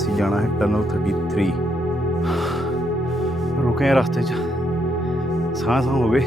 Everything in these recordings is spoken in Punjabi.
ਅਸੀਂ ਜਾਣਾ ਹੈ ਟਨਲ 33 ਰੁਕੇ ਹਾਂ ਰਸਤੇ 'ਚ। ਸਾਹ ਸਾਹ ਹੋ ਗਏ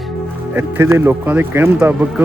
ਇੱਥੇ ਦੇ ਲੋਕਾਂ ਦੇ ਕਹਿਣ ਮੁਤਾਬਕ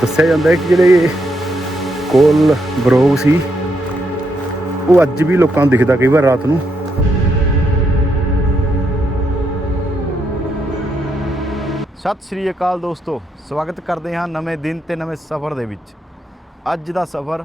ਦੱਸਿਆ ਜਾਂਦਾ ਹੈ ਕਿ ਜਿਹੜੇ ਕੋਲ ਬਰੋਗ ਸੀ, ਉਹ ਅੱਜ ਵੀ ਲੋਕਾਂ ਨੂੰ ਦਿਖਦਾ ਕਈ ਵਾਰ ਰਾਤ ਨੂੰ। ਸਤਿ ਸ਼੍ਰੀ ਅਕਾਲ ਦੋਸਤੋ, ਸਵਾਗਤ ਕਰਦੇ ਹਾਂ ਨਵੇਂ ਦਿਨ ਤੇ ਨਵੇਂ ਸਫ਼ਰ ਦੇ ਵਿੱਚ। ਅੱਜ ਦਾ ਸਫ਼ਰ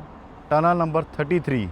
ਟਨਲ ਨੰਬਰ 33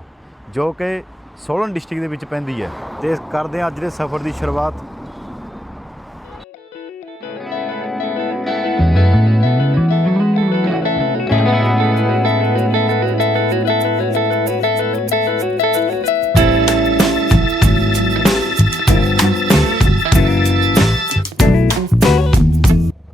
ਜੋ ਕਿ ਸੋਲਨ ਡਿਸਟ੍ਰਿਕਟ ਦੇ ਵਿੱਚ ਪੈਂਦੀ ਹੈ ਤੇ ਕਰਦੇ ਹਾਂ ਅੱਜ ਦੇ ਸਫ਼ਰ ਦੀ ਸ਼ੁਰੂਆਤ।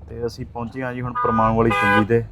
ਤੇ ਅਸੀਂ ਪਹੁੰਚੇ ਹਾਂ ਜੀ ਹੁਣ ਪ੍ਰਮਾਣ ਵਾਲੀ ਚੁੰਗੀ ਤੇ,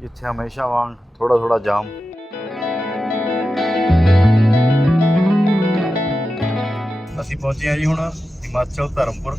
ਜਿੱਥੇ ਹਮੇਸ਼ਾ ਵਾਂਗ ਥੋੜਾ ਥੋੜਾ ਜਾਮ। ਅਸੀਂ ਪਹੁੰਚੇ ਹਾਂ ਜੀ ਹੁਣ ਹਿਮਾਚਲ ਧਰਮਪੁਰ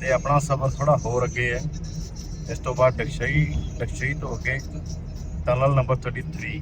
ਤੇ ਆਪਣਾ ਸਫ਼ਰ ਥੋੜਾ ਹੋਰ ਅੱਗੇ ਹੈ। ਇਸ ਤੋਂ ਬਾਅਦ ਡਕਸ਼ਈ ਡਕਸ਼ਈ ਤੋਂ ਅੱਗੇ ਟਨਲ ਨੰਬਰ 33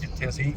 ਜਿੱਥੇ ਅਸੀਂ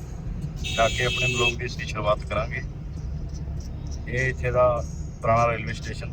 ਜਾ ਕੇ ਆਪਣੇ ਬਲੌਗ ਦੀ ਇਸ ਸ਼ੁਰੂਆਤ ਕਰਾਂਗੇ। ਇਹ ਇੱਥੇ ਦਾ ਪੁਰਾਣਾ ਰੇਲਵੇ ਸਟੇਸ਼ਨ।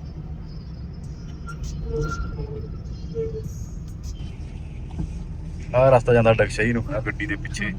ਆਹ ਰਸਤਾ ਜਾਂਦਾ ਡਕਸ਼ਈ ਨੂੰ ਆ ਗੱਡੀ ਦੇ ਪਿੱਛੇ।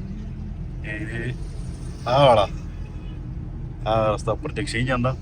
ਇਹ ਆਹ ਵਾਲਾ। ਆਹ ਰਸਤਾ ਉੱਪਰ ਡਕਸ਼ਈ ਜਾਂਦਾ।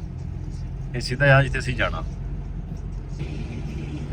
ਇਹ ਸਿੱਧਾ ਆ ਜਿੱਥੇ ਅਸੀਂ ਜਾਣਾ।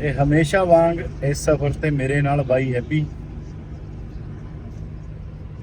ਇਹ ਹਮੇਸ਼ਾ ਵਾਂਗ ਇਸ ਸਫ਼ਰ ਤੇ ਮੇਰੇ ਨਾਲ ਬਾਈ ਹੈਪੀ।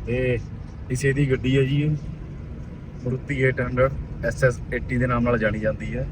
ਤੇ ਇਸੇ ਦੀ ਗੱਡੀ ਹੈ ਜੀ ਇਹ। ਮਰੂਤੀ 800 SS 80 ਦੇ ਨਾਮ ਨਾਲ ਜਾਣੀ ਜਾਂਦੀ ਹੈ,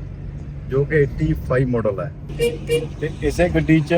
ਜੋ ਕਿ 85 ਮਾਡਲ ਹੈ। ਤੇ ਇਸੇ ਗੱਡੀ 'ਚ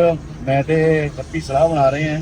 ਮੈਂ ਤੇ ਹੈਪੀ ਸਲਾਹ ਬਣਾ ਰਹੇ ਹਾਂ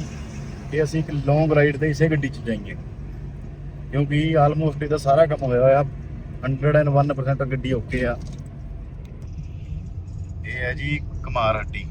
ਕਿ ਅਸੀਂ ਇੱਕ ਲੌਂਗ ਰਾਈਡ ਤੇ ਇਸੇ ਗੱਡੀ 'ਚ ਜਾਈਏ। ਕਿਉਂਕਿ ਆਲਮੋਸਟ ਇਹਦਾ ਸਾਰਾ ਕੰਮ ਹੋਇਆ ਹੋਇਆ। 101% ਗੱਡੀ ਓਕੇ ਆ। ਇਹ ਹੈ ਜੀ ਕੁਮਾਰ ਹੱਟੀ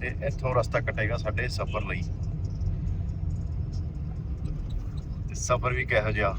ਤੇ ਇੱਥੋਂ ਰਸਤਾ ਕੱਟੇਗਾ ਸਾਡੇ ਸਫ਼ਰ ਲਈ। ਤੇ ਸਫ਼ਰ ਵੀ ਕਿਹੋ ਜਿਹਾ।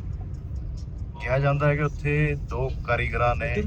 ਕਿਹਾ ਜਾਂਦਾ ਹੈ ਕਿ ਉੱਥੇ ਦੋ ਕਾਰੀਗਰਾਂ ਨੇ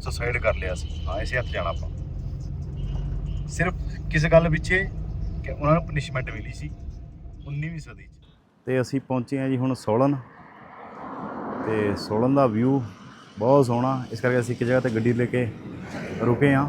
ਸੁਸਾਈਡ ਕਰ ਲਿਆ ਸੀ। ਹਾਂ ਇਸੇ ਹੱਥ ਜਾਣਾ ਆਪਾਂ। ਸਿਰਫ ਕਿਸ ਗੱਲ ਪਿੱਛੇ ਕਿ ਉਹਨਾਂ ਨੂੰ ਪਨਿਸ਼ਮੈਂਟ ਮਿਲੀ ਸੀ 19ਵੀਂ ਸਦੀ 'ਚ। ਤੇ ਅਸੀਂ ਪਹੁੰਚੇ ਹਾਂ ਜੀ ਹੁਣ ਸੋਲਨ। ਤੇ ਸੋਲਨ ਦਾ ਵਿਊ ਬਹੁਤ ਸੋਹਣਾ। ਇਸ ਕਰਕੇ ਅਸੀਂ ਇੱਕ ਜਗ੍ਹਾ ਤੇ ਗੱਡੀ ਲੈ ਕੇ ਰੁਕੇ ਹਾਂ।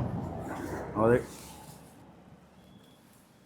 ਔਰ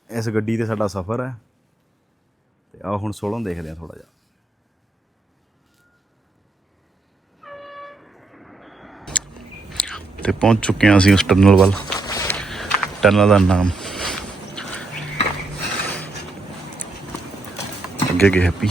ਇਸ ਗੱਡੀ ਤੇ ਸਾਡਾ ਸਫ਼ਰ ਹੈ। ਤੇ ਆ ਹੁਣ ਸੋਲਨ ਦੇਖਦੇ ਹਾਂ ਥੋੜਾ ਜਿਹਾ। ਤੇ ਪਹੁੰਚ ਚੁੱਕੇ ਹਾਂ ਅਸੀਂ ਉਸ ਟਨਲ ਵੱਲ। ਟਨਲ ਦਾ ਨਾਮ। ਅੱਗੇ ਗਏ ਹੈਪੀ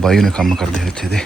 ਬਾਈ ਨੇ ਕੰਮ ਕਰਦੇ ਹੋਏ ਇੱਥੇ ਦੇ।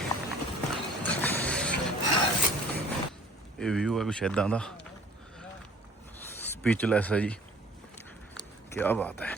ਇਹ ਵਿਊ ਹੈ ਕੁਛ ਇਦਾਂ ਦਾ। ਸਪੀਚਲੈਸ ਹੈ ਜੀ। ਕੀ ਬਾਤ ਹੈ।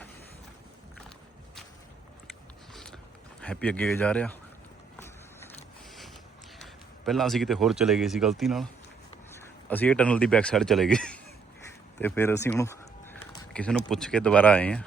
ਹੈਪੀ ਅੱਗੇ ਜਾ ਰਿਹਾ। ਪਹਿਲਾਂ ਅਸੀਂ ਕਿਤੇ ਹੋਰ ਚਲੇ ਗਏ ਸੀ ਗਲਤੀ ਨਾਲ। ਅਸੀਂ ਇਹ ਟਨਲ ਦੀ ਬੈਕ ਸਾਈਡ ਚਲੇ ਗਏ। ਤੇ ਫਿਰ ਅਸੀਂ ਹੁਣ ਕਿਸੇ ਨੂੰ ਪੁੱਛ ਕੇ ਦੁਬਾਰਾ ਆਏ ਆ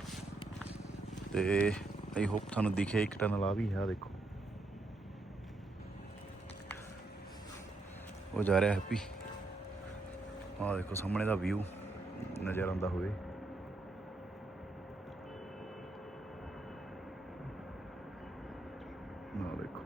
ਤੇ ਆਈ ਹੋਪ ਤੁਹਾਨੂੰ ਦਿਖੇ ਇੱਕ ਟਨਲ ਆ ਵੀ ਹੈ ਦੇਖੋ। ਉਹ ਜਾ ਰਿਹਾ ਹੈਪੀ। ਆਹ ਦੇਖੋ, ਸਾਹਮਣੇ ਦਾ ਵਿਊ ਨਜ਼ਰ ਆਉਂਦਾ ਹੋਵੇ। ਆਹ ਦੇਖੋ।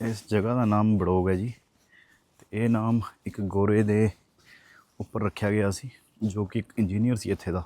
ਇਸ ਜਗ੍ਹਾ ਦਾ ਨਾਮ ਬੜੋਗ ਹੈ ਜੀ। ਤੇ ਇਹ ਨਾਮ ਇੱਕ ਗੋਰੇ ਦੇ ਉੱਪਰ ਰੱਖਿਆ ਗਿਆ ਸੀ, ਜੋ ਕਿ ਇੱਕ ਇੰਜੀਨੀਅਰ ਸੀ ਇੱਥੇ ਦਾ।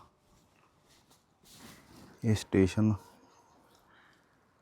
ਇਹ ਸਟੇਸ਼ਨ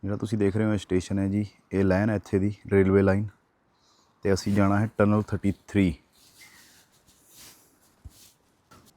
ਜਿਹੜਾ ਤੁਸੀਂ ਦੇਖ ਰਹੇ ਹੋ ਇਹ ਸਟੇਸ਼ਨ ਹੈ ਜੀ, ਇਹ ਲਾਈਨ ਹੈ ਇੱਥੇ ਦੀ, ਰੇਲਵੇ ਲਾਈਨ। ਤੇ ਅਸੀਂ ਜਾਣਾ ਹੈ ਟਨਲ 33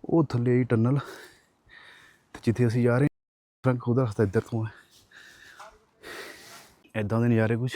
ਉਹ ਥੱਲੇ ਹੀ ਟਨਲ। ਤੇ ਜਿੱਥੇ ਅਸੀਂ ਜਾ ਰਹੇ ਹਾਂ ਫਰੰਕ ਉਹਦਾ ਰਸਤਾ ਇੱਧਰ ਤੋਂ ਹੈ। ਐਦਾਂ ਦੇ ਨਜ਼ਾਰੇ ਕੁਝ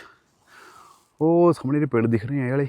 ਉਹ ਸਾਹਮਣੇ ਦੇ ਪੇੜ ਦਿਖ ਰਹੇ ਆ ਇਹ ਵਾਲੇ,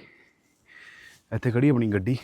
ਇੱਥੇ ਖੜੀ ਆਪਣੀ ਗੱਡੀ।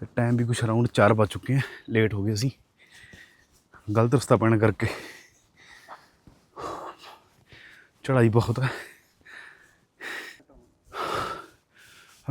ਤੇ ਟਾਈਮ ਵੀ ਕੁਛ ਅਰਾਊਂਡ 4 ਵੱਜ ਚੁੱਕੇ ਆ ਲੇਟ ਹੋ ਗਏ ਅਸੀਂ। ਗਲਤ ਰਸਤਾ ਪੈਣ ਕਰਕੇ। ਚੜਾਈ ਬਹੁਤ ਹੈ।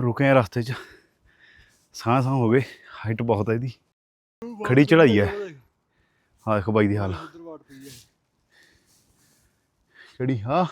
ਰੁਕੇ ਆ ਰਸਤੇ 'ਚ। ਸਾਹ ਸਾਹ ਹੋ ਗਏ ਹਾਈਟ ਬਹੁਤ ਹੈ ਇਹਦੀ। ਖੜੀ ਚੜਾਈ ਹੈ। ਹਾਂ ਦੇਖੋ ਬਾਈ ਦੀ ਹਾਲ। ਕਿਹੜੀ? ਹਾਂ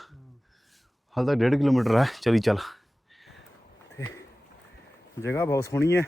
ਹਾਲ ਤਾਂ 1.5 ਕਿਲੋਮੀਟਰ ਹੈ। ਚਲੀ ਚੱਲ। ਤੇ ਜਗ੍ਹਾ ਬਹੁਤ ਸੋਹਣੀ ਹੈ।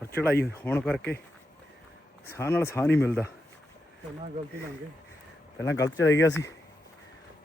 ਪਰ ਚੜਾਈ ਹੋਣ ਕਰਕੇ ਸਾਹ ਨਾਲ ਸਾਹ ਨਹੀਂ ਮਿਲਦਾ। ਕਰਨਾ ਗਲਤੀ ਲੰਗੇ ਪਹਿਲਾਂ ਗਲਤ ਚਲੇ ਗਿਆ ਸੀ।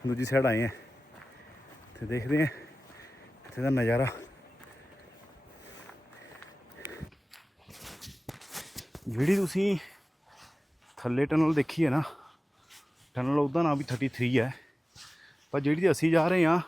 ਦੂਜੀ ਸਾਈਡ ਆਏ ਆ। ਤੇ ਦੇਖਦੇ ਆ ਇੱਥੇ ਦਾ ਨਜ਼ਾਰਾ। ਜਿਹੜੀ ਤੁਸੀਂ ਥੱਲੇ ਟਨਲ ਦੇਖੀ ਹੈ ਨਾ ਟਨਲ ਉਹਦਾ ਨਾਮ ਵੀ 33 ਹੈ। ਪਰ ਜਿਹੜੀ ਅਸੀਂ ਜਾ ਰਹੇ ਆ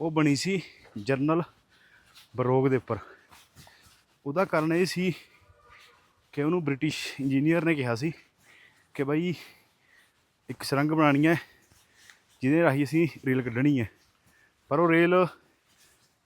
ਉਹ ਬਣੀ ਸੀ ਜਰਨਲ ਬਰੋਗ ਦੇ ਉੱਪਰ। ਉਹਦਾ ਕਾਰਨ ਇਹ ਸੀ ਕਿ ਉਹਨੂੰ ਬ੍ਰਿਟਿਸ਼ ਇੰਜੀਨੀਅਰ ਨੇ ਕਿਹਾ ਸੀ ਕਿ ਬਾਈ ਇੱਕ ਸੁਰੰਗ ਬਣਾਉਣੀ ਹੈ। ਜਿਹਦੇ ਰਾਹੀਂ ਅਸੀਂ ਰੇਲ ਕੱਢਣੀ ਹੈ। ਪਰ ਉਹ ਰੇਲ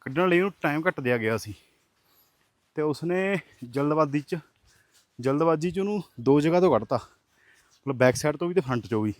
ਕੱਢਣ ਲਈ ਉਹਨੂੰ ਟਾਈਮ ਘੱਟ ਦਿਆ ਗਿਆ ਸੀ। ਤੇ ਉਸਨੇ ਜਲਦਬਾਜ਼ੀ 'ਚ ਜਲਦਬਾਜ਼ੀ 'ਚ ਉਹਨੂੰ ਦੋ ਜਗ੍ਹਾ ਤੋਂ ਕੱਢਤਾ। ਮਤਲਬ ਬੈਕ ਸਾਈਡ ਤੋਂ ਵੀ ਤੇ ਫਰੰਟ 'ਚੋਂ ਵੀ।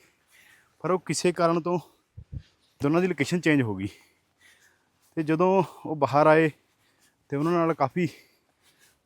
ਪਰ ਉਹ ਕਿਸੇ ਕਾਰਨ ਤੋਂ ਦੋਨਾਂ ਦੀ ਲੋਕੇਸ਼ਨ ਚੇਂਜ ਹੋ ਗਈ। ਤੇ ਜਦੋਂ ਉਹ ਬਾਹਰ ਆਏ, ਤੇ ਉਹਨਾਂ ਨਾਲ ਕਾਫੀ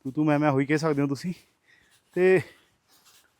ਤੂੰ ਤੂੰ ਮੈਂ ਮੈਂ ਹੋਈ ਕਹਿ ਸਕਦੇ ਹੋ ਤੁਸੀਂ। ਤੇ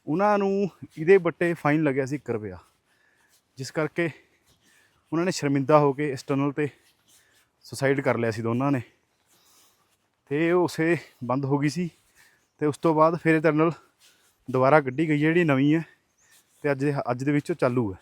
ਉਹਨਾਂ ਨੂੰ ਇਹਦੇ ਬੱਟੇ ਫਾਈਨ ਲੱਗਿਆ ਸੀ 1 ਰੁਪਿਆ ਜਿਸ ਕਰਕੇ ਉਹਨਾਂ ਨੇ ਸ਼ਰਮਿੰਦਾ ਹੋ ਕੇ ਇਸ ਟਨਲ ਤੇ ਸੁਸਾਈਡ ਕਰ ਲਿਆ ਸੀ ਦੋਨਾਂ ਨੇ। ਤੇ ਉਹ ਉਸੇ ਬੰਦ ਹੋ ਗਈ ਸੀ ਤੇ ਉਸ ਤੋਂ ਬਾਅਦ ਫਿਰ ਇਹ ਟਨਲ ਦੁਬਾਰਾ ਕੱਢੀ ਗਈ ਹੈ ਜਿਹੜੀ ਨਵੀਂ ਹੈ ਤੇ ਅੱਜ ਅੱਜ ਦੇ ਵਿੱਚ ਉਹ ਚਾਲੂ ਹੈ।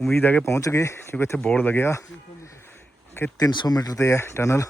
ਉਮੀਦ ਹੈ ਕਿ ਪਹੁੰਚ ਗਏ ਕਿਉਂਕਿ ਇੱਥੇ ਬੋਰਡ ਲੱਗਿਆ ਕਿ 300 ਮੀਟਰ ਤੇ ਹੈ ਟਨਲ।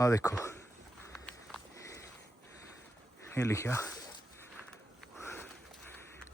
ਆ ਦੇਖੋ। ਇਹ ਲਿਖਿਆ।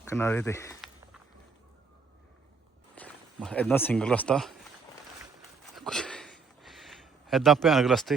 ਕਿਨਾਰੇ ਤੇ। ਬਸ ਇਦਾਂ ਸਿੰਗਲ ਰਸਤਾ। ਕੁਛ ਇਦਾਂ ਭਿਆਨਕ ਰਸਤੇ।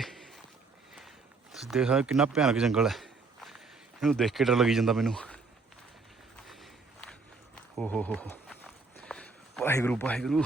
ਤੁਸੀਂ ਦੇਖ ਸਕਦੇ ਕਿੰਨਾ ਭਿਆਨਕ ਜੰਗਲ ਹੈ। ਇਹਨੂੰ ਦੇਖ ਕੇ ਡਰ ਲੱਗੀ ਜਾਂਦਾ ਮੈਨੂੰ। ਓ ਹੋ ਹੋ ਹੋ। ਵਾਹਿਗੁਰੂ ਵਾਹਿਗੁਰੂ।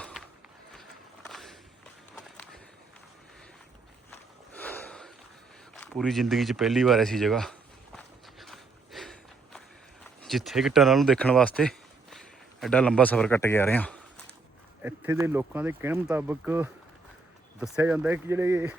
ਪੂਰੀ ਜ਼ਿੰਦਗੀ 'ਚ ਪਹਿਲੀ ਵਾਰ ਐਸੀ ਜਗ੍ਹਾ। ਜਿੱਥੇ ਕਿ ਟਨਲ ਨੂੰ ਦੇਖਣ ਵਾਸਤੇ ਐਡਾ ਲੰਬਾ ਸਫ਼ਰ ਕੱਟ ਕੇ ਆ ਰਹੇ ਹਾਂ। ਇੱਥੇ ਦੇ ਲੋਕਾਂ ਦੇ ਕਹਿਣ ਮੁਤਾਬਕ ਦੱਸਿਆ ਜਾਂਦਾ ਹੈ ਕਿ ਜਿਹੜੇ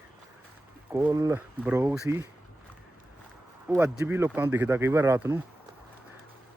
ਕੋਲ ਬਰੋਗ ਸੀ, ਉਹ ਅੱਜ ਵੀ ਲੋਕਾਂ ਨੂੰ ਦਿਖਦਾ ਕਈ ਵਾਰ ਰਾਤ ਨੂੰ।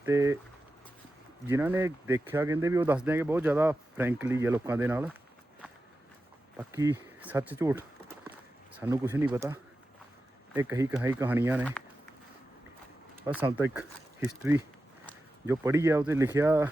ਤੇ ਜਿਨ੍ਹਾਂ ਨੇ ਦੇਖਿਆ, ਕਹਿੰਦੇ ਵੀ ਉਹ ਦੱਸਦੇ ਆ ਕਿ ਬਹੁਤ ਜ਼ਿਆਦਾ ਫਰੈਂਕਲੀ ਹੈ ਲੋਕਾਂ ਦੇ ਨਾਲ। ਬਾਕੀ ਸੱਚ ਝੂਠ ਸਾਨੂੰ ਕੁਝ ਨਹੀਂ ਪਤਾ। ਇਹ ਕਹੀ ਕਹਾਈ ਕਹਾਣੀਆਂ ਨੇ। ਬਸ ਸਾਨੂੰ ਤਾਂ ਇੱਕ ਹਿਸਟਰੀ ਜੋ ਪੜ੍ਹੀ ਆ ਉਹ 'ਤੇ ਲਿਖਿਆ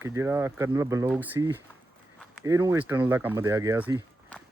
ਕਿ ਜਿਹੜਾ ਕਰਨਲ ਬਲੋਗ ਸੀ, ਇਹਨੂੰ ਇਸ ਟਨਲ ਦਾ ਕੰਮ ਦਿਆ ਗਿਆ ਸੀ।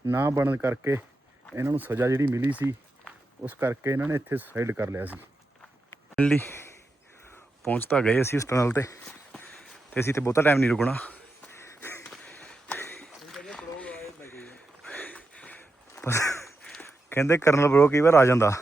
ਨਾ ਬਣਨ ਕਰਕੇ ਇਹਨਾਂ ਨੂੰ ਸਜ਼ਾ ਜਿਹੜੀ ਮਿਲੀ ਸੀ, ਉਸ ਕਰਕੇ ਇਹਨਾਂ ਨੇ ਇੱਥੇ ਸੁਸਾਈਡ ਕਰ ਲਿਆ ਸੀ। ਫਾਈਨਲੀ ਪਹੁੰਚ ਤਾਂ ਗਏ ਅਸੀਂ ਇਸ ਟਨਲ ਤੇ ਤੇ ਅਸੀਂ ਤੇ ਬਹੁਤਾ ਟਾਈਮ ਨਹੀਂ ਰੁਕਣਾ। ਕਹਿੰਦੇ ਕਰਨਲ ਬਲੋ ਕਈ ਵਾਰ ਆ ਜਾਂਦਾ,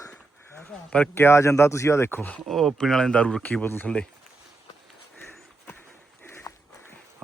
ਪਰ ਕਿਆ ਆ ਜਾਂਦਾ ਤੁਸੀਂ ਆ ਦੇਖੋ, ਉਹ ਪੀਣ ਵਾਲੇ ਨੇ ਦਾਰੂ ਰੱਖੀ ਬੋਤਲ ਥੱਲੇ।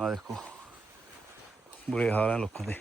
ਆ ਦੇਖੋ ਬੁਰੇ ਹਾਲ ਹੈ ਲੋਕਾਂ ਦੇ।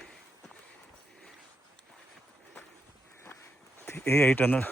ਤੇ ਇਹ ਹੈ ਟਨਲ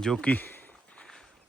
ਜੋ ਕਿ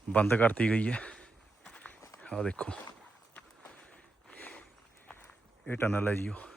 ਬੰਦ ਕਰਤੀ ਗਈ ਹੈ। ਆ ਦੇਖੋ ਇਹ ਟਨਲ ਹੈ ਜੀ ਉਹ।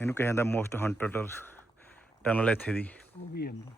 ਇਹਨੂੰ ਕਿਹਾ ਜਾਂਦਾ ਮੋਸਟ ਹੰਟਡ ਟਨਲ ਇੱਥੇ ਦੀ। ਉਹ ਵੀ ਅੰਦਰ।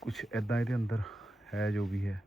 ਕੁਝ ਐਦਾਂ ਇਹਦੇ ਅੰਦਰ ਹੈ ਜੋ ਵੀ ਹੈ।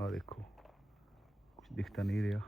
ਆ ਦੇਖੋ। ਦਿਖਤਾ ਨਹੀਂ ਰਿਹਾ।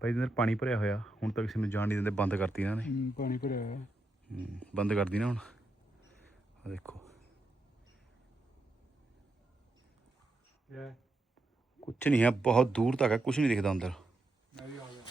ਭਾਈ ਇਹਦੇ ਅੰਦਰ ਪਾਣੀ ਭਰਿਆ ਹੋਇਆ। ਹੁਣ ਤੱਕ ਕਿਸੇ ਨੂੰ ਜਾਣ ਨਹੀਂ ਦਿੰਦੇ ਬੰਦ ਕਰਤੀ ਇਹਨਾਂ ਨੇ। ਪਾਣੀ ਭਰਿਆ ਹੋਇਆ। ਹੂੰ, ਬੰਦ ਕਰਦੀ ਨਾ ਹੁਣ। ਆ ਦੇਖੋ। ਕੁਝ ਨਹੀਂ ਹੈ ਬਹੁਤ ਦੂਰ ਤੱਕ ਹੈ ਕੁਝ ਨਹੀਂ ਦਿਖਦਾ ਅੰਦਰ। ਮੈਂ ਵੀ ਆ ਗਿਆ।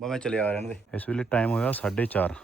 ਬਾ ਮੈਂ ਚਲੇ ਆ ਰਹਿਣ ਦੇ। ਇਸ ਵੇਲੇ ਟਾਈਮ ਹੋਇਆ 4:30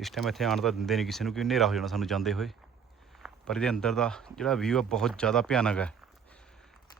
ਇਸ ਟਾਈਮ ਇੱਥੇ ਆਉਣ ਤਾਂ ਦਿੰਦੇ ਨਹੀਂ ਕਿਸੇ ਨੂੰ ਕਿ ਹਨੇਰਾ ਹੋ ਜਾਣਾ ਸਾਨੂੰ ਜਾਂਦੇ ਹੋਏ। ਪਰ ਇਹਦੇ ਅੰਦਰ ਦਾ ਜਿਹੜਾ ਵੀਊ ਆ ਬਹੁਤ ਜ਼ਿਆਦਾ ਭਿਆਨਕ ਹੈ।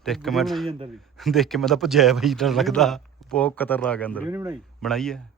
ਦੇਖ ਕੇ ਮੈਂ ਵੀਡੀਓ ਬਣਾਈ ਅੰਦਰ ਦੀ ਦੇਖ ਕੇ ਮੈਂ ਤਾਂ ਭੱਜਿਆ ਬਈ ਡਰ ਲੱਗਦਾ। ਬਹੁਤ ਖਤਰਨਾਕ ਵੀਡੀਓ ਅੰਦਰ ਨਹੀਂ ਬਣਾਈ? ਬਣਾਈ ਹੈ।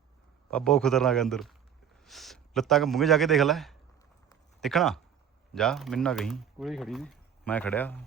ਆ ਬਹੁਤ ਖਤਰਨਾਕ ਹੈ ਅੰਦਰ। ਲੱਤਾਂ ਕੰਬੂਗੇ ਜਾ ਕੇ ਦੇਖ ਲੈ। ਦੇਖਣਾ। ਜਾ ਮੈਨੂੰ ਨਾ ਕਹੀਂ। ਕੋਲੇ ਹੀ ਖੜੀ ਨੇ। ਮੈਂ ਖੜਿਆ।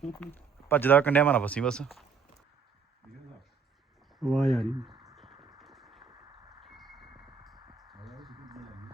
ਭੱਜਦਾ ਕੰਡਿਆ ਮਾਰਾ ਫਸੀ ਬਸ। ਵਾਹ ਯਾਰੀ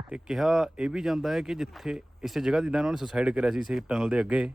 ਤੇ ਕਿਹਾ ਇਹ ਵੀ ਜਾਂਦਾ ਹੈ ਕਿ ਜਿੱਥੇ ਇਸੇ ਜਗ੍ਹਾ ਜਿੱਦਾਂ ਉਹਨਾਂ ਨੇ ਸੁਸਾਈਡ ਕਰਿਆ ਸੀ ਇਸੇ ਟਨਲ ਦੇ ਅੱਗੇ।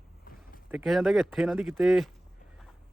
ਤੇ ਕਿਹਾ ਜਾਂਦਾ ਕਿ ਇੱਥੇ ਇਹਨਾਂ ਦੀ ਕਿਤੇ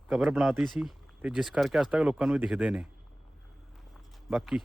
ਕਬਰ ਬਣਾਤੀ ਸੀ ਤੇ ਜਿਸ ਕਰਕੇ ਅੱਜ ਤੱਕ ਲੋਕਾਂ ਨੂੰ ਇਹ ਦਿਖਦੇ ਨੇ। ਬਾਕੀ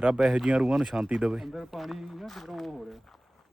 ਰੱਬ ਇਹੋ ਜਿਹੀਆਂ ਰੂਹਾਂ ਨੂੰ ਸ਼ਾਂਤੀ ਦੇਵੇ। ਅੰਦਰ ਪਾਣੀ ਨਾ ਕਿਧਰੋਂ ਹੋ ਰਿਹਾ।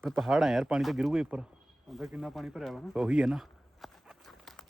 ਪਰ ਪਹਾੜ ਆ ਯਾਰ ਪਾਣੀ ਤਾਂ ਗਿਰੂਗਾ ਹੀ ਉੱਪਰ। ਅੰਦਰ ਕਿੰਨਾ ਪਾਣੀ ਭਰਿਆ ਵਾ ਨਾ। ਉਹੀ ਹੈ ਨਾ।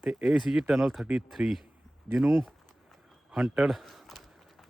ਤੇ ਇਹ ਸੀ ਜੀ ਟਨਲ 33 ਜਿਹਨੂੰ ਹੰਟਡ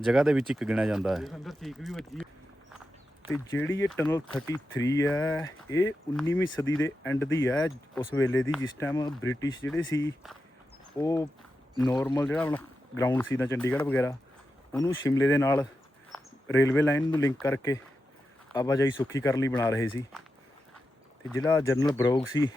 ਜਗ੍ਹਾ ਦੇ ਵਿੱਚ ਇੱਕ ਗਿਣਿਆ ਜਾਂਦਾ ਹੈ। ਅੰਦਰ ਠੀਕ ਵੀ ਵੱਜੀ। ਤੇ ਜਿਹੜੀ ਇਹ ਟਨਲ 33 ਹੈ ਇਹ 19ਵੀਂ ਸਦੀ ਦੇ ਐਂਡ ਦੀ ਹੈ। ਉਸ ਵੇਲੇ ਦੀ ਜਿਸ ਟਾਈਮ ਬ੍ਰਿਟਿਸ਼ ਜਿਹੜੇ ਸੀ ਉਹ ਨਾਰਮਲ ਜਿਹੜਾ ਆਪਣਾ ਗਰਾਊਂਡ ਸੀ ਨਾ ਚੰਡੀਗੜ੍ਹ ਵਗੈਰਾ, ਉਹਨੂੰ ਸ਼ਿਮਲੇ ਦੇ ਨਾਲ ਰੇਲਵੇ ਲਾਈਨ ਨੂੰ ਲਿੰਕ ਕਰਕੇ ਆਵਾਜਾਈ ਸੁੱਖੀ ਕਰਨ ਲਈ ਬਣਾ ਰਹੇ ਸੀ। ਤੇ ਜਿਹੜਾ ਜਨਰਲ ਬਰੋਗ ਸੀ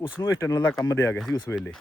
ਉਸ ਨੂੰ ਇਹ ਟਨਲ ਦਾ ਕੰਮ ਦਿਆ ਗਿਆ ਸੀ ਉਸ ਵੇਲੇ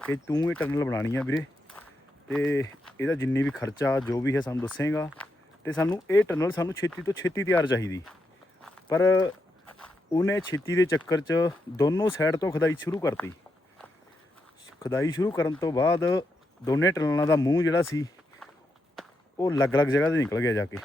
ਕਿ ਤੂੰ ਇਹ ਟਨਲ ਬਣਾਣੀ ਆ ਵੀਰੇ ਤੇ ਇਹਦਾ ਜਿੰਨੀ ਵੀ ਖਰਚਾ, ਜੋ ਵੀ ਹੈ ਸਾਨੂੰ ਦੱਸੇਗਾ ਤੇ ਸਾਨੂੰ ਇਹ ਟਨਲ ਸਾਨੂੰ ਛੇਤੀ ਤੋਂ ਛੇਤੀ ਤਿਆਰ ਚਾਹੀਦੀ। ਪਰ ਉਹਨੇ ਛੇਤੀ ਦੇ ਚੱਕਰ 'ਚ ਦੋਨੋਂ ਸਾਈਡ ਤੋਂ ਖਦਾਈ ਸ਼ੁਰੂ ਕਰਤੀ। ਖੁਦਾਈ ਸ਼ੁਰੂ ਕਰਨ ਤੋਂ ਬਾਅਦ ਦੋਨੇ ਟਨਲਾਂ ਦਾ ਮੂੰਹ ਜਿਹੜਾ ਸੀ, ਉਹ ਅਲੱਗ-ਅਲੱਗ ਜਗ੍ਹਾ ਤੇ ਨਿਕਲ ਗਿਆ ਜਾ ਕੇ।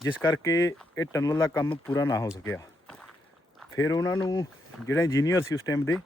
ਜਿਸ ਕਰਕੇ ਇਹ ਟਨਲ ਦਾ ਕੰਮ ਪੂਰਾ ਨਾ ਹੋ ਸਕਿਆ। ਫਿਰ ਉਹਨਾਂ ਨੂੰ ਜਿਹੜਾ ਇੰਜੀਨੀਅਰ ਸੀ ਉਸ ਟਾਈਮ ਦੇ,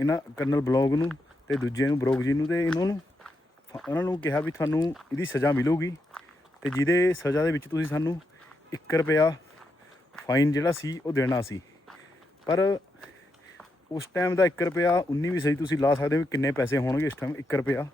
ਇਹਨਾਂ ਕਰਨਲ ਬਲੌਗ ਨੂੰ ਤੇ ਦੂਜੇ ਨੂੰ ਬਰੋਗ ਜੀ ਨੂੰ ਤੇ ਇਹਨਾਂ ਨੂੰ ਫ- ਉਹਨਾਂ ਨੂੰ ਕਿਹਾ ਵੀ ਤੁਹਾਨੂੰ ਇਹਦੀ ਸਜ਼ਾ ਮਿਲੂਗੀ ਤੇ ਜਿਹਦੇ ਸਜ਼ਾ ਦੇ ਵਿੱਚ ਤੁਸੀਂ ਸਾਨੂੰ 1 ਰੁਪਿਆ ਫਾਈਨ ਜਿਹੜਾ ਸੀ ਉਹ ਦੇਣਾ ਸੀ। ਪਰ ਉਸ ਟਾਈਮ ਦਾ 1 ਰੁਪਿਆ 19ਵੀਂ ਸਦੀ ਤੁਸੀਂ ਲਾ ਸਕਦੇ ਹੋ ਵੀ ਕਿੰਨੇ ਪੈਸੇ ਹੋਣਗੇ ਇਸ ਟਾਈਮ 1 ਰੁਪਿਆ।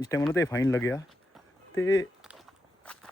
ਇਸ ਟਾਈਮ ਉਹਨਾਂ ਤੇ ਫਾਈਨ ਲੱਗਿਆ। ਤੇ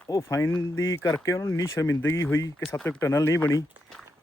ਉਹ ਫਾਈਨ ਦੀ ਕਰਕੇ ਉਹਨਾਂ ਨੂੰ ਇੰਨੀ ਸ਼ਰਮਿੰਦਗੀ ਹੋਈ ਕਿ ਸਾਤੋਂ ਇੱਕ ਟਨਲ ਨਹੀਂ ਬਣੀ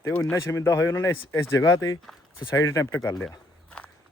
ਤੇ ਉਹ ਇੰਨਾ ਸ਼ਰਮਿੰਦਾ ਹੋਏ ਉਹਨਾਂ ਨੇ ਇਸ ਇਸ ਜਗ੍ਹਾ ਤੇ ਸੁਸਾਈਡ ਅਟੈਂਪਟ ਕਰ ਲਿਆ।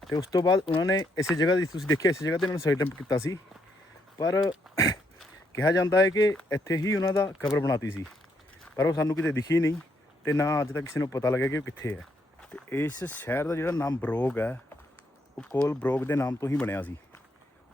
ਤੇ ਉਸ ਤੋਂ ਬਾਅਦ ਉਹਨਾਂ ਨੇ ਇਸੇ ਜਗ੍ਹਾ ਦੀ, ਤੁਸੀਂ ਦੇਖਿਆ ਇਸੇ ਜਗ੍ਹਾ ਤੇ ਉਹਨਾਂ ਨੇ ਸੁਸਾਈਡ ਅਟੈਂਪਟ ਕੀਤਾ ਸੀ। ਪਰ ਕਿਹਾ ਜਾਂਦਾ ਹੈ ਕਿ ਇੱਥੇ ਹੀ ਉਹਨਾਂ ਦਾ ਕਬਰ ਬਣਾਤੀ ਸੀ। ਪਰ ਉਹ ਸਾਨੂੰ ਕਿਤੇ ਦਿਖੀ ਨਹੀਂ ਤੇ ਨਾ ਅੱਜ ਤੱਕ ਕਿਸੇ ਨੂੰ ਪਤਾ ਲੱਗਿਆ ਕਿ ਉਹ ਕਿੱਥੇ ਹੈ। ਤੇ ਇਸ ਸ਼ਹਿਰ ਦਾ ਜਿਹੜਾ ਨਾਮ ਬਰੋਗ ਹੈ, ਉਹ ਕੋਲ ਬਰੋਗ ਦੇ ਨਾਮ ਤੋਂ ਹੀ ਬਣਿਆ ਸੀ।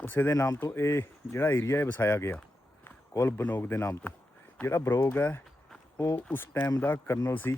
ਉਸੇ ਦੇ ਨਾਮ ਤੋਂ ਇਹ ਜਿਹੜਾ ਏਰੀਆ ਹੈ ਵਸਾਇਆ ਗਿਆ, ਕੋਲ ਬਨੋਗ ਦੇ ਨਾਮ ਤੋਂ। ਜਿਹੜਾ ਬਰੋਗ ਹੈ, ਉਹ ਉਸ ਟਾਈਮ ਦਾ ਕਰਨਲ ਸੀ,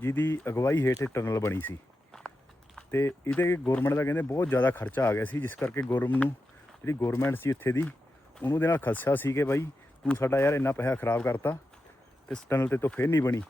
ਜਿਹਦੀ ਅਗਵਾਈ ਹੇਠ ਟਨਲ ਬਣੀ ਸੀ। ਤੇ ਇਹਦੇ ਗਵਰਨਮੈਂਟ ਦਾ ਕਹਿੰਦੇ ਬਹੁਤ ਜ਼ਿਆਦਾ ਖਰਚਾ ਆ ਗਿਆ ਸੀ, ਜਿਸ ਕਰਕੇ ਗਵਰਨਮੈਂਟ ਨੂੰ, ਜਿਹੜੀ ਗਵਰਨਮੈਂਟ ਸੀ ਇੱਥੇ ਦੀ, ਉਹਨੂੰ ਦੇ ਨਾਲ ਖਦਸ਼ਾ ਸੀ ਕਿ ਬਾਈ ਤੂੰ ਸਾਡਾ ਯਾਰ ਇੰਨਾ ਪੈਸਾ ਖਰਾਬ ਕਰਤਾ, ਤੇ ਇਸ ਟਨਲ ਤੇ ਤੋਂ ਫੇਰ ਨਹੀਂ ਬਣੀ।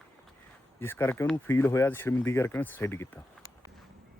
ਜਿਸ ਕਰਕੇ ਉਹਨੂੰ ਫੀਲ ਹੋਇਆ ਤੇ ਸ਼ਰਮਿੰਦਗੀ ਕਰਕੇ ਉਹਨੇ ਸੁਸਾਈਡ ਕੀਤਾ।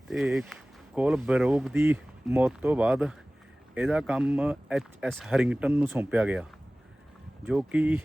ਤੇ ਕੋਲ ਬਰੋਗ ਦੀ ਮੌਤ ਤੋਂ ਬਾਅਦ ਇਹਦਾ ਕੰਮ ਐਚ ਐਸ ਹਰਿੰਗਟਨ ਨੂੰ ਸੌਂਪਿਆ ਗਿਆ, ਜੋ ਕਿ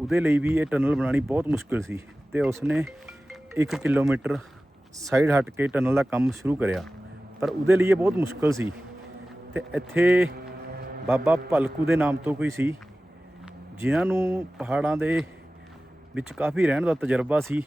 ਉਹਦੇ ਲਈ ਵੀ ਇਹ ਟਨਲ ਬਣਾਉਣੀ ਬਹੁਤ ਮੁਸ਼ਕਲ ਸੀ ਤੇ ਉਸਨੇ 1 ਕਿਲੋਮੀਟਰ ਸਾਈਡ ਹਟ ਕੇ ਟਨਲ ਦਾ ਕੰਮ ਸ਼ੁਰੂ ਕਰਿਆ। ਪਰ ਉਹਦੇ ਲਈ ਇਹ ਬਹੁਤ ਮੁਸ਼ਕਲ ਸੀ ਤੇ ਇੱਥੇ ਬਾਬਾ ਭਲਕੂ ਦੇ ਨਾਮ ਤੋਂ ਕੋਈ ਸੀ, ਜਿਨ੍ਹਾਂ ਨੂੰ ਪਹਾੜਾਂ ਦੇ ਵਿੱਚ ਕਾਫੀ ਰਹਿਣ ਦਾ ਤਜਰਬਾ ਸੀ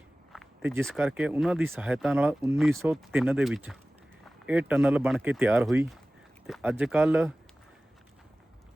ਤੇ ਜਿਸ ਕਰਕੇ ਉਹਨਾਂ ਦੀ ਸਹਾਇਤਾ ਨਾਲ 1903 ਦੇ ਵਿੱਚ ਇਹ ਟਨਲ ਬਣ ਕੇ ਤਿਆਰ ਹੋਈ ਤੇ ਅੱਜ ਕੱਲ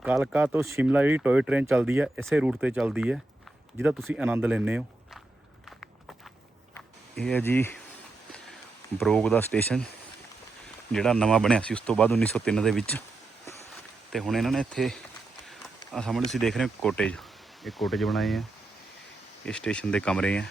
ਕਾਲਕਾ ਤੋਂ ਸ਼ਿਮਲਾ ਜਿਹੜੀ ਟੋਏ ਟ੍ਰੇਨ ਚੱਲਦੀ ਹੈ, ਇਸੇ ਰੂਟ ਤੇ ਚੱਲਦੀ ਹੈ, ਜਿਹਦਾ ਤੁਸੀਂ ਆਨੰਦ ਲੈਂਦੇ ਹੋ। ਇਹ ਹੈ ਜੀ ਬਰੋਗ ਦਾ ਸਟੇਸ਼ਨ, ਜਿਹੜਾ ਨਵਾਂ ਬਣਿਆ ਸੀ, ਉਸ ਤੋਂ ਬਾਅਦ 1903 ਦੇ ਵਿੱਚ। ਤੇ ਹੁਣ ਇਹਨਾਂ ਨੇ ਇੱਥੇ ਆ ਸਾਹਮਣੇ ਤੁਸੀਂ ਦੇਖ ਰਹੇ ਹੋ ਕੋਟੇਜ, ਇਹ ਕੋਟੇਜ ਬਣਾਏ ਆ। ਇਹ ਸਟੇਸ਼ਨ ਦੇ ਕਮਰੇ ਆ।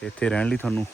ਤੇ ਇੱਥੇ ਰਹਿਣ ਲਈ ਤੁਹਾਨੂੰ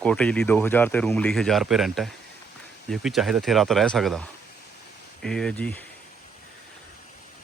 ਕੋਟੇਜ ਲਈ 2000 ਤੇ ਰੂਮ ਲਈ 1000 ਰੁਪਏ ਰੈਂਟ ਹੈ। ਜੇ ਕੋਈ ਚਾਹੇ ਤਾਂ ਇੱਥੇ ਰਾਤ ਰਹਿ ਸਕਦਾ। ਇਹ ਹੈ ਜੀ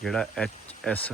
ਜਿਹੜਾ ਐਚ ਐਸ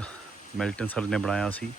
ਮਿਲਟਨ ਸਰ ਨੇ ਬਣਾਇਆ ਸੀ।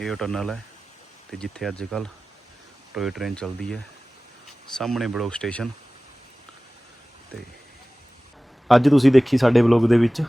ਇਹ ਉਹ ਟਨਲ ਹੈ ਤੇ ਜਿੱਥੇ ਅੱਜ ਕੱਲ ਟੋਏ ਟ੍ਰੇਨ ਚੱਲਦੀ ਹੈ। ਸਾਹਮਣੇ ਬਲੋਕ ਸਟੇਸ਼ਨ ਤੇ ਅੱਜ ਤੁਸੀਂ ਦੇਖੀ ਸਾਡੇ ਬਲੌਗ ਦੇ ਵਿੱਚ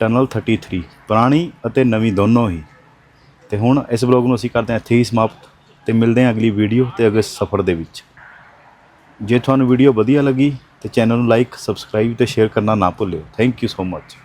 ਟਨਲ 33 ਪੁਰਾਣੀ ਅਤੇ ਨਵੀਂ ਦੋਨੋਂ ਹੀ। ਤੇ ਹੁਣ ਇਸ ਬਲੌਗ ਨੂੰ ਅਸੀਂ ਕਰਦੇ ਹਾਂ ਇੱਥੇ ਹੀ ਸਮਾਪਤ ਤੇ ਮਿਲਦੇ ਹਾਂ ਅਗਲੀ ਵੀਡੀਓ ਤੇ ਅਗਲੇ ਸਫ਼ਰ ਦੇ ਵਿੱਚ। ਜੇ ਤੁਹਾਨੂੰ ਵੀਡੀਓ ਵਧੀਆ ਲੱਗੀ ਤੇ ਚੈਨਲ ਨੂੰ ਲਾਈਕ ਸਬਸਕ੍ਰਾਈਬ ਤੇ ਸ਼ੇਅਰ ਕਰਨਾ ਨਾ ਭੁੱਲਿਓ। Thank you so much